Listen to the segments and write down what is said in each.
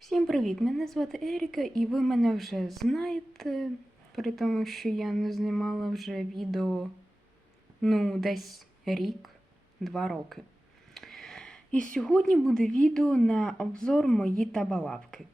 Всім привіт! Мене звати Еріка, і ви мене вже знаєте, при тому, що я не знімала вже відео ну, десь рік, два роки. І сьогодні буде відео на обзор мої табалавки.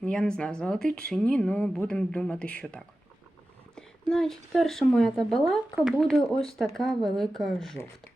Я не знаю, залетить чи ні, ну будемо думати, що так. Значить, перша моя табалавка буде ось така велика жовта.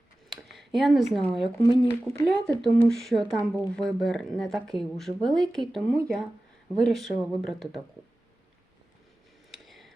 Я не знала, яку мені купляти, тому що там був вибір не такий уже великий, тому я вирішила вибрати таку.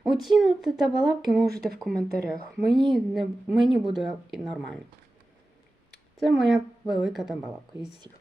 Оцінити та балавки можете в коментарях. Мені, не, мені буде нормально. Це моя велика табалавка із всіх.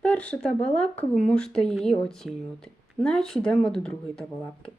Перша табалавка, ви можете її оцінювати. Значить, йдемо до другої табалавки.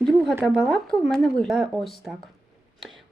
Друга табалавка в мене виглядає ось так.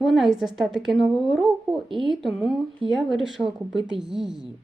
Вона із статики Нового року, і тому я вирішила купити її.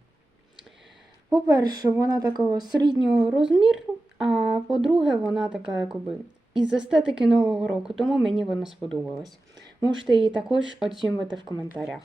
По-перше, вона такого середнього розміру, а по-друге, вона така, якби із естетики Нового року, тому мені вона сподобалась. Можете її також оцінювати в коментарях.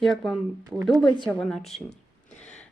Як вам подобається вона чи ні.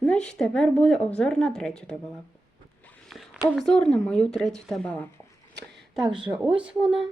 Значить, тепер буде обзор на третю табалавку. Обзор на мою третю табалавку. Також ось вона.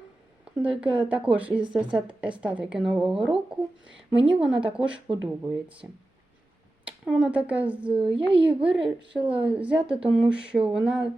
Так- Також із естетики Нового року. Мені вона також подобається. Вона така, я її вирішила взяти, тому що вона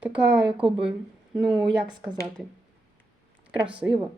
така, якоби, ну, як сказати, красива.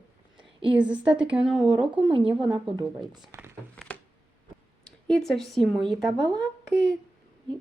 І з естетики Нового року мені вона подобається. І це всі мої табалавки.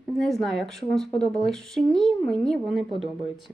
Не знаю, якщо вам сподобалось чи ні, мені вони подобаються.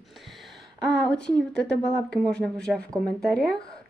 А оцінювати табалавки можна вже в коментарях.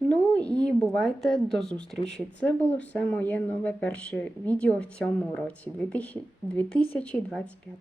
Ну і бувайте до зустрічі. Це було все моє нове перше відео в цьому році, 2000 2025.